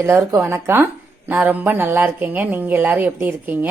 எல்லோருக்கும் வணக்கம். நான் ரொம்ப நல்லா இருக்கேங்க. நீங்கள் எல்லாரும் எப்படி இருக்கீங்க?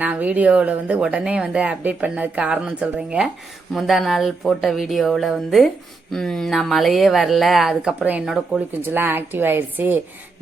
நான் வீடியோவில் வந்து உடனே வந்து அப்டேட் பண்ணதுக்கு காரணம் சொல்கிறேங்க முந்தா நாள் போட்ட வீடியோவில் வந்து நான் மழையே வரல. அதுக்கப்புறம் என்னோட கோழி குஞ்சுலாம் ஆக்டிவ் ஆயிடுச்சு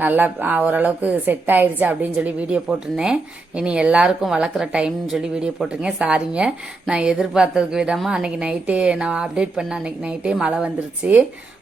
நல்லா ஓரளவுக்கு செட் ஆயிடுச்சு அப்படின்னு சொல்லி வீடியோ போட்டிருந்தேன். இனி எல்லாருக்கும் வளர்க்குற டைம்னு சொல்லி வீடியோ போட்டிருங்க சாரிங்க நான் எதிர்பார்த்ததுக்கு விதமாக அன்னைக்கு நைட்டே நான் அப்டேட் பண்ண அன்னைக்கு நைட்டே மழை வந்துருச்சு.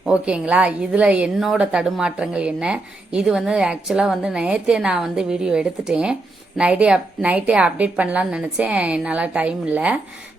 ஓகேங்களா? இதில் என்னோட தடுமாற்றங்கள் என்ன? இது வந்து ஆக்சுவலாக வந்து நேற்றே நான் வந்து வீடியோ எடுத்துட்டேன். நைட்டே அப் நைட்டே அப்டேட் பண்ணலான்னு நினச்சேன். என்னால் டைம் இல்லை.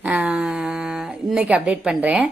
இன்றைக்கி இன்னைக்கு அப்டேட் பண்ணுறேன்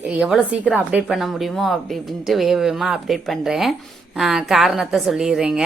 எவ்வளோ சீக்கிரம் அப்டேட் பண்ண முடியுமோ அப்படி இப்படின்ட்டு வேக வேகமாக அப்டேட் பண்ணுறேன் காரணத்தை சொல்லிடுறேங்க.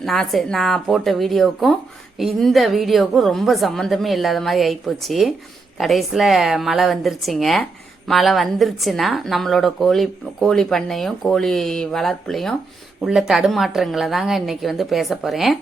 நான் செ- நான் போட்ட வீடியோவுக்கும் இந்த வீடியோவுக்கும் ரொம்ப சம்மந்தமே இல்லாத மாதிரி ஆகிப்போச்சு கடைசியில் மழை வந்துருச்சுங்க. மழை வந்துருச்சுன்னா நம்மளோட கோழி கோழி பண்ணையும் கோழி வளர்ப்புலையும் உள்ள தடுமாற்றங்களை தாங்க இன்னைக்கு வந்து பேச போகிறேன்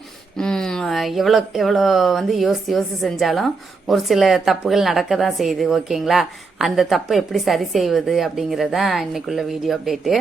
எவ்வளோ எவ்வளோ வந்து யோசித்து யோசித்து செஞ்சாலும் ஒரு சில தப்புகள் நடக்க தான் செய்யுது ஓகேங்களா? அந்த தப்பை எப்படி சரி செய்வது அப்படிங்கிறது தான் இன்னைக்குள்ள வீடியோ அப்டேட்டு.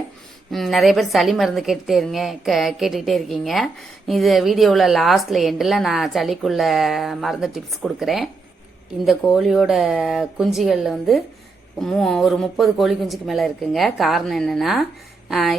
நிறைய பேர் சளி மருந்து கேட்டுட்டே இருங்க கே- கேட்டுக்கிட்டே இருக்கீங்க. இது வீடியோவில் லாஸ்ட்டில் எண்டில் நான் சளிக்குள்ள மருந்து டிப்ஸ் கொடுக்குறேன். இந்த கோழியோட குஞ்சுகளில் வந்து மூ ஒரு முப்பது கோழி குஞ்சுக்கு மேலே இருக்குங்க. காரணம் என்னென்னா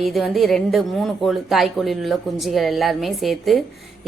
இது வந்து ரெண்டு மூணு கோழி தாய் கோழியில் உள்ள குஞ்சுகள் எல்லாருமே சேர்த்து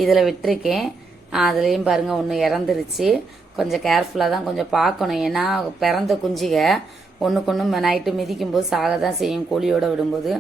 இதில் விட்டுருக்கேன். அதுலேயும் பாருங்கள் ஒன்று இறந்துருச்சு. கொஞ்சம் கேர்ஃபுல்லாக தான் கொஞ்சம் பார்க்கணும். ஏன்னா பிறந்த குஞ்சுக ஒன்றுக்கு ஒன்று நைட்டு மிதிக்கும் போது சாக தான் செய்யும். கோழியோட விடும்போது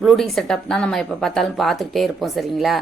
ப்ளூடிங் செட்டப்னா நம்ம எப்போ பார்த்தாலும் பார்த்துக்கிட்டே இருப்போம் சரிங்களா?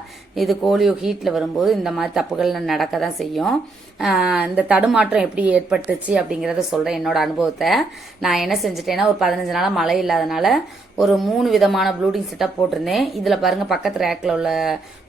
இது கோழியோ ஹீட்டில் வரும்போது இந்த மாதிரி தப்புகள் நடக்க தான் செய்யும். இந்த தடுமாற்றம் எப்படி ஏற்பட்டுச்சு அப்படிங்கிறத சொல்கிறேன் என்னோட அனுபவத்தை. நான் என்ன செஞ்சுட்டேன்னா ஒரு பதினஞ்சு நாளாக மழை இல்லாதனால ஒரு மூணு விதமான ப்ளூடிங் செட்டப் போட்டிருந்தேன். இதில் பாருங்கள் பக்கத்து ரேக்கில் உள்ள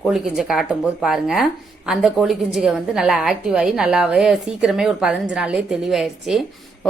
கோழி குஞ்சை காட்டும்போது பாருங்கள் அந்த கோழி குஞ்சுக வந்து நல்லா ஆக்டிவ் ஆகி நல்லாவே சீக்கிரமே ஒரு பதினஞ்சு நாள்லேயே தெளிவாயிருச்சு.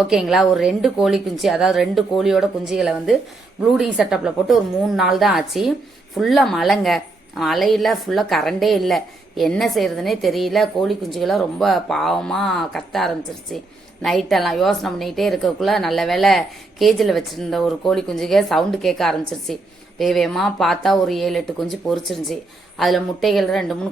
ஓகேங்களா ஒரு ரெண்டு கோழி குஞ்சு அதாவது ரெண்டு கோழியோட குஞ்சுகளை வந்து ப்ளூடிங் செட்டப்பில் போட்டு ஒரு மூணு நாள் தான் ஆச்சு. ஃபுல்லாக மழைங்க மழையில் ஃபுல்லாக கரண்டே இல்லை. என்ன செய்யறதுனே தெரியல. கோழி குஞ்சுகள்லாம் ரொம்ப பாவமாக கத்த ஆரம்பிச்சிருச்சு. நைட்டெல்லாம் யோசனை பண்ணிக்கிட்டே இருக்கக்குள்ளே நல்ல வேளை கேஜில் வச்சுருந்த ஒரு கோழி குஞ்சுக சவுண்டு கேட்க ஆரம்பிச்சிருச்சு. வேகமாக பார்த்தா ஒரு ஏழு எட்டு குஞ்சு பொறிச்சிருந்துச்சி அதில் முட்டைகள் ரெண்டு மூணு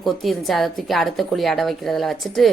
கொத்தி இருந்துச்சு. அதை தூக்கி அடுத்த கோழி அடை வைக்கிறதுல வச்சுட்டு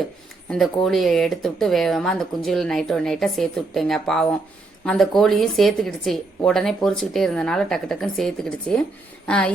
இந்த கோழியை எடுத்து விட்டு வேகமாக அந்த குஞ்சுகளை நைட்டோட நைட்டாக சேர்த்து விட்டேங்க பாவம். அந்த கோழியும் சேர்த்துக்கிடுச்சு. உடனே பொறிச்சுக்கிட்டே இருந்தனால டக்கு டக்குன்னு சேர்த்துக்கிடுச்சு.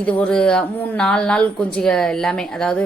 இது ஒரு மூணு நாலு நாள் குஞ்சுகள் எல்லாமே. அதாவது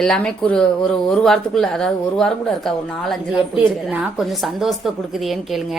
எல்லாமே குறு ஒரு ஒரு வாரத்துக்குள்ள அதாவது ஒரு வாரம் கூட இருக்கா? ஒரு நாலு அஞ்சு எப்படி இருக்குன்னா கொஞ்சம் சந்தோஷத்தை கொடுக்குது ஏன்னு கேளுங்க.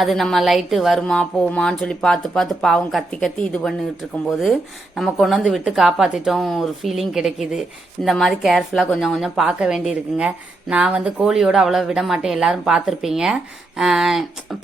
அது நம்ம லைட்டு வருமா போகுமான்னு சொல்லி பார்த்து பார்த்து பாவம் கத்தி கத்தி இது பண்ணிக்கிட்டு இருக்கும்போது நம்ம கொண்டு வந்து விட்டு காப்பாத்திட்டோம். ஒரு ஃபீலிங் கிடைக்குது. இந்த மாதிரி கேர்ஃபுல்லாக கொஞ்சம் கொஞ்சம் பார்க்க வேண்டி இருக்குங்க நான் வந்து கோழியோட அவ்வளோ விட மாட்டேன். எல்லாரும் பார்த்துருப்பீங்க.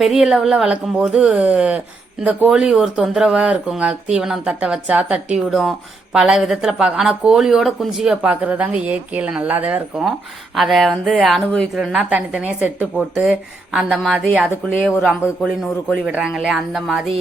பெரிய லெவலில் வளர்க்கும்போது இந்த கோழி ஒரு தொந்தரவாக இருக்குங்க. தீவனம் தட்ட வச்சா தட்டி விடும். பல விதத்தில் பார்க்க ஆனால் கோழியோட குஞ்சுக பார்க்குறது தாங்க இயற்கையில் நல்லாவே இருக்கும். அதை வந்து அனுபவிக்கிறோம்னா தனித்தனியாக செட்டு போட்டு அந்த மாதிரி அதுக்குள்ளேயே ஒரு ஐம்பது கோழி நூறு கோழி விடுறாங்க இல்லையா? அந்த மாதிரி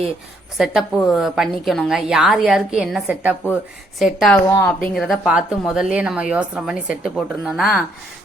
செட்டப்பு பண்ணிக்கணுங்க. யார் யாருக்கு என்ன செட்டப்பு செட் ஆகும் அப்படிங்கிறத பார்த்து முதல்ல நம்ம யோசனை பண்ணி செட்டு போட்டிருந்தோம்னா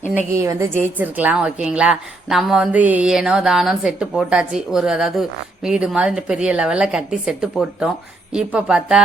இன்னைக்கு வந்து ஜெயிச்சிருக்கலாம் ஓகேங்களா? நம்ம வந்து ஏனோ தானோன்னு செட்டு போட்டாச்சு. ஒரு அதாவது வீடு மாதிரி இந்த பெரிய லெவலில் கட்டி செட்டு போட்டோம். இப்போ பார்த்தா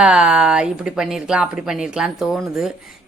இப்படி பண்ணியிருக்கலாம் அப்படி பண்ணியிருக்கலாம்னு தோணுது.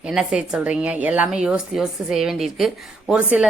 என்ன செய்ய சொல்கிறீங்க எல்லாமே யோசித்து யோசித்து செய்ய வேண்டியிருக்கு. ஒரு சில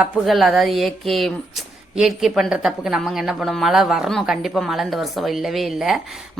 தப்புகள் அதாவது இயற்கை இயற்கை பண்ணுற தப்புக்கு நம்ம என்ன பண்ணோம்? மழை வரணும். கண்டிப்பாக மழை இந்த வருஷம் இல்லவே இல்லை.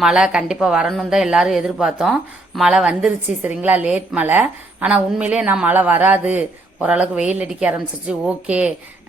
மழை கண்டிப்பாக வரணும் தான் எல்லாரும் எதிர்பார்த்தோம். மழை வந்துருச்சு சரிங்களா? லேட் மழை. ஆனால் உண்மையிலே நான் மழை வராது. ஓரளவுக்கு வெயில் அடிக்க ஆரம்பிச்சிருச்சு. ஓகே.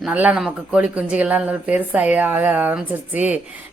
நல்லா நமக்கு கோழி குஞ்சுகள்லாம் நல்லா பெருசாக ஆக ஆரம்பிச்சிருச்சு.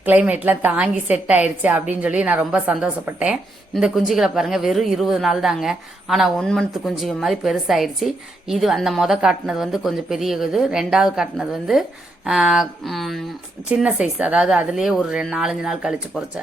கிளைமேட்லாம் தாங்கி செட் ஆயிடுச்சு அப்படின்னு சொல்லி நான் ரொம்ப சந்தோஷப்பட்டேன். இந்த குஞ்சுகளை பாருங்க வெறும் இருபது நாள் தாங்க. ஆனால் ஒன் மந்த் குஞ்சுகள் மாதிரி பெருசாயிடுச்சு இது அந்த மொத காட்டினது வந்து கொஞ்சம் பெரிய இது. ரெண்டாவது காட்டினது வந்து சின்ன சைஸ் அதாவது அதுலேயே ஒரு ரெண்டு நாலஞ்சு நாள் கழிச்சு பொறிச்ச.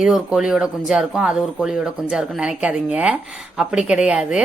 இது ஒரு கோழியோட குஞ்சா இருக்கும். அது ஒரு கோழியோட குஞ்சா இருக்கும் நினைக்காதீங்க. அப்படி கிடையாது.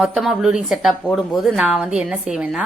மொத்தமாக ப்ளூடிங் செட்டாக போடும்போது நான் வந்து என்ன செய்வேன்னா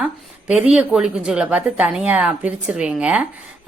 பெரிய கோழி குஞ்சுகளை பார்த்து தனியாக பிரிச்சிருவேங்க.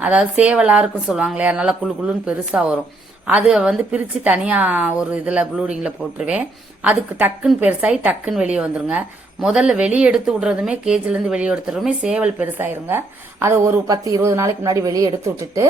அதாவது சேவலாக இருக்கும் சொல்லுவாங்களே நல்லா குளு குளுன்னு பெருசாக வரும். அது வந்து பிரித்து தனியாக ஒரு இதில் ப்ளூடிங்கில் போட்டுருவேன். அதுக்கு டக்குன்னு பெருசாகி டக்குன்னு வெளியே வந்துருங்க. முதல்ல வெளியே எடுத்து விடுறதுமே கேஜிலேருந்து வெளியே எடுத்துறதுமே சேவல் பெருசாயிருங்க. அதை ஒரு பத்து இருபது நாளைக்கு முன்னாடி வெளியே எடுத்து விட்டுட்டு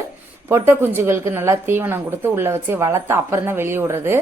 பொட்டை குஞ்சுகளுக்கு நல்லா தீவனம் கொடுத்து உள்ளே வச்சு வளர்த்து அப்புறம் தான் வெளியே விடுறது.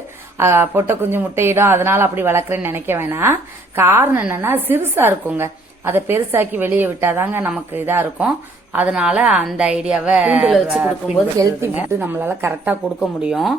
பொட்டை குஞ்சு முட்டையிடும் அதனால் அப்படி வளர்க்குறேன்னு நினைக்க வேணாம். காரணம் என்னென்னா சிறுசாக இருக்குங்க. அதை பெருசாக்கி வெளியே விட்டாதாங்க நமக்கு இதா இருக்கும். அதனால அந்த ஐடியாவை வச்சு கொடுக்கும்போது ஹெல்த்தி ஃபுட்டு நம்மளால கரெக்டா கொடுக்க முடியும்.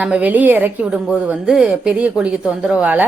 நம்ம வெளியே இறக்கி விடும்போது வந்து பெரிய கோழிக்கு தொந்தரவால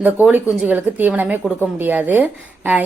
இந்த கோழி குஞ்சுகளுக்கு தீவனமே கொடுக்க முடியாது.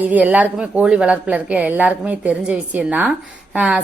இது எல்லாருக்குமே கோழி வளர்ப்புல இருக்க எல்லாருக்குமே தெரிஞ்ச விஷயம்தான்.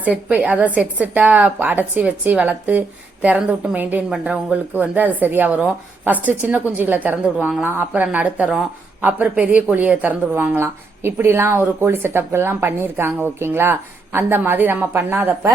செட் பை அதாவது செட் செட்டா அடைச்சி வச்சு வளர்த்து திறந்து விட்டு மெயின்டைன் பண்ணுறவங்களுக்கு வந்து அது சரியாக வரும். ஃபஸ்ட்டு சின்ன குஞ்சுகளை திறந்து விடுவாங்களாம். அப்புறம் நடுத்தரம் அப்புறம் பெரிய கோழியை திறந்து விடுவாங்களாம். இப்படிலாம் ஒரு கோழி செட்டப்கள்லாம் பண்ணியிருக்காங்க ஓகேங்களா? அந்த மாதிரி நம்ம பண்ணாதப்ப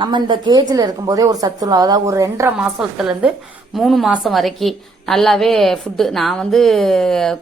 நம்ம இந்த கேஜில் இருக்கும்போதே ஒரு சத்துள்ள அதாவது ஒரு ரெண்டரை மாதத்துலேருந்து மூணு மாதம் வரைக்கும் நல்லாவே ஃபுட்டு நான் வந்து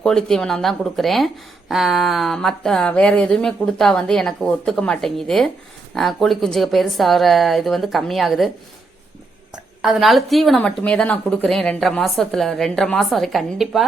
கோழி தீவனம் தான் கொடுக்குறேன். மற்ற வேறு எதுவுமே கொடுத்தா வந்து எனக்கு ஒத்துக்க மாட்டேங்குது. கோழி குஞ்சுக பெருசாகிற இது வந்து கம்மியாகுது. அதனால தீவனம் மட்டுமே தான் நான் கொடுக்குறேன். ரெண்டரை மாசத்துல ரெண்டரை மாசம் வரைக்கும் கண்டிப்பா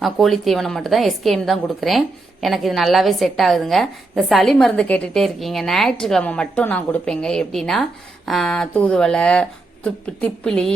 நான் கோழி தீவனம் மட்டும் தான் எஸ்கேம் தான் கொடுக்குறேன். எனக்கு இது நல்லாவே செட் ஆகுதுங்க. இந்த சளி மருந்து கேட்டுகிட்டே இருக்கீங்க. ஞாயிற்றுக்கிழமை மட்டும் நான் கொடுப்பேங்க. எப்படின்னா தூதுவளை துப்பு திப்பிலி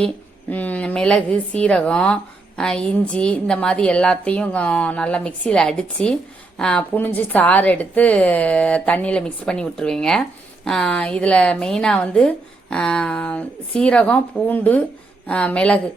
மிளகு சீரகம் இஞ்சி இந்த மாதிரி எல்லாத்தையும் நல்லா மிக்சியில் அடித்து புனிஞ்சு சாறு எடுத்து தண்ணியில் மிக்ஸ் பண்ணி விட்டுருவீங்க. இதில் மெயினாக வந்து சீரகம் பூண்டு மிளகு.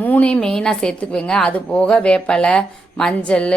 மூணையும் மெயினாக சேர்த்துக்குவேங்க. அது போக வேப்பலை மஞ்சள்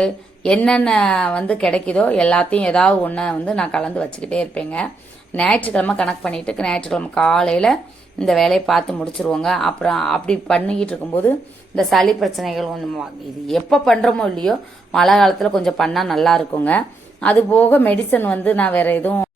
என்னென்ன வந்து கிடைக்குதோ எல்லாத்தையும் ஏதாவது ஒன்று வந்து நான் கலந்து வச்சுக்கிட்டே இருப்பேங்க. ஞாயிற்றுக்கிழமை கணக்கு பண்ணிட்டு ஞாயிற்றுக்கிழமை காலையில் இந்த வேலையை பார்த்து முடிச்சிருவோங்க. அப்புறம் அப்படி பண்ணிக்கிட்டு இருக்கும்போது இந்த சளி பிரச்சனைகள் கொஞ்சம் இது எப்போ பண்ணுறோமோ இல்லையோ மழை காலத்தில் கொஞ்சம் பண்ணால் நல்லா இருக்குங்க. அது போக மெடிசன் வந்து நான் வேறு எதுவும்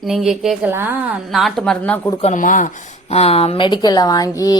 நீங்கள் கேட்கலாம் நாட்டு மருந்து தான் கொடுக்கணுமா? மெடிக்கலில் வாங்கி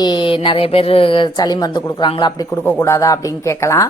நிறைய பேர் சளி மருந்து கொடுக்குறாங்களா அப்படி கொடுக்கக்கூடாதா அப்படின்னு கேட்கலாம்.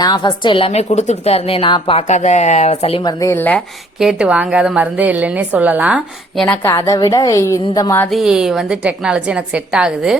நான் ஃபஸ்ட்டு எல்லாமே கொடுத்துட்டு தான் இருந்தேன். நான் பார்க்காத சளி மருந்தே இல்லை. கேட்டு வாங்காத மருந்தே இல்லைன்னே சொல்லலாம். எனக்கு அதை விட இந்த மாதிரி வந்து டெக்னாலஜி எனக்கு செட் ஆகுது.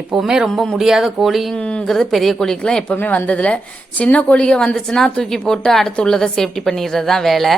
இப்போவுமே ரொம்ப முடியாத கோழிங்கிறது பெரிய கோழிக்கெலாம் எப்போவுமே வந்ததில்ல. சின்ன கோழிக வந்துச்சுன்னா தூக்கி போட்டு அடுத்து உள்ளதை சேஃப்டி பண்ணிடுறது தான் வேலை.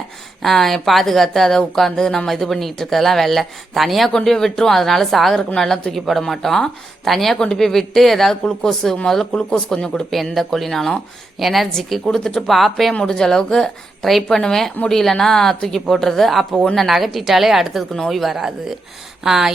பாதுகாத்து அதை உட்காந்து நம்ம இது பண்ணிக்கிட்டு இருக்கிறதெல்லாம் வேலை. தனியாக கொண்டு போய் விட்டுரும். அதனால சாகிறதுக்கு நல்லா தூக்கி போட மாட்டோம். தனியாக கொண்டு போய் விட்டு ஏதாவது குளுக்கோஸ் முதல்ல குளுக்கோஸ் கொஞ்சம் கொடுப்பேன் எந்த கொல்லினாலும் எனர்ஜிக்கு கொடுத்துட்டு பார்ப்பேன் முடிஞ்ச அளவுக்கு ட்ரை பண்ணுவேன். முடியலன்னா தூக்கி போட்டுறது அப்போ ஒன்றை நகட்டிட்டாலே அடுத்ததுக்கு நோய் வராது.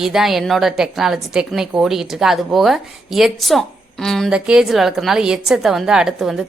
இதுதான் என்னோடய என்னோட டெக்னாலஜி டெக்னிக் ஓடிக்கிட்டு இருக்கு. அது போக எச்சம். இந்த கேஜில் வளர்க்குறதுனால எச்சத்தை வந்து அடுத்து வந்து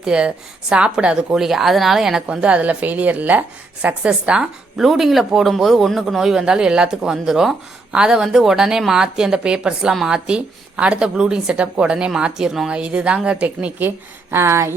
சாப்பிடாது கோழிகள். அதனால் எனக்கு வந்து அதில் ஃபெயிலியர் இல்லை. சக்ஸஸ் தான். ப்ளூடிங்கில் போடும்போது ஒன்றுக்கு நோய் வந்தாலும் எல்லாத்துக்கும் வந்துடும் அதை வந்து உடனே மாற்றி அந்த பேப்பர்ஸ்லாம் மாற்றி அடுத்த ப்ளூடிங் செட்டப்புக்கு உடனே மாற்றிடணுங்க இதுதாங்க டெக்னிக்கு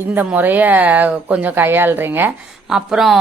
இந்த முறையை கொஞ்சம் கையாளுறீங்க. அப்புறம்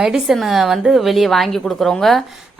மெடிசனு வந்து வெளியே வாங்கி கொடுக்குறவங்க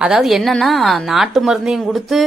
அதாவது என்னென்னா நாட்டு மருந்தையும் கொடுத்து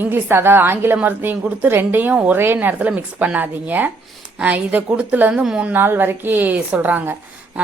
இங்கிலீஷ் அதாவது ஆங்கில மருந்தையும் கொடுத்து ரெண்டையும் ஒரே நேரத்தில் மிக்ஸ் பண்ணாதீங்க. இதை கொடுத்துலேருந்து மூணு நாள் வரைக்கும் சொல்கிறாங்க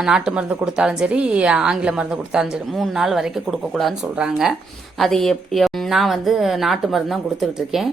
நாட்டு மருந்து கொடுத்தாலும் சரி ஆங்கில மருந்து கொடுத்தாலும் சரி மூணு நாள் வரைக்கும் கொடுக்கக்கூடாதுன்னு சொல்கிறாங்க அது எப் எப்- நான் வந்து நாட்டு மருந்து தான் கொடுத்துக்கிட்டு இருக்கேன்.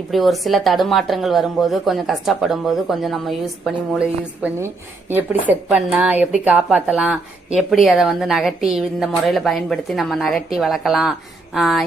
இப்படி ஒரு சில தடுமாற்றங்கள் வரும்போது கொஞ்சம் கஷ்டப்படும் போது கொஞ்சம் நம்ம யூஸ் பண்ணி மூளை யூஸ் பண்ணி எப்படி செட் பண்ணா எப்படி காப்பாற்றலாம் எப்படி அதை வந்து நகட்டி இந்த முறையில் பயன்படுத்தி நம்ம நகட்டி வளர்க்கலாம்.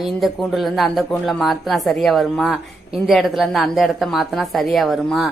இந்த கூண்டுலேருந்து அந்த கூண்டில் மாற்றினா சரியாக வருமா? இந்த இடத்துல இருந்து அந்த இடத்த மாத்தினா சரியா வருமா?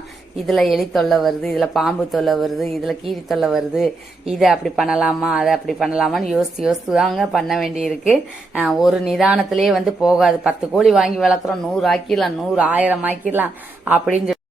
இதுல எலி தொல்லை வருது இதுல பாம்பு தொல்லை வருது இதுல கீரி தொல்லை வருது. இதை அப்படி பண்ணலாமா? அதை அப்படி பண்ணலாமான்னு யோசித்து யோசித்து தாங்க பண்ண வேண்டியிருக்கு. ஒரு நிதானத்திலேயே வந்து போகாது. பத்து கோழி வாங்கி வளர்க்குறோம். நூறு ஆக்கிடலாம் நூறு ஆயிரம் ஆக்கிடலாம். அப்படின்னு சொல்லி